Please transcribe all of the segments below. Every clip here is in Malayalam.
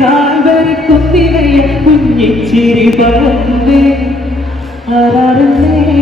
കാൽവരിക്കുന്നിലയ കുഞ്ഞിച്ചിരി പറന്നേ. പറന്നേ.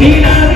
你的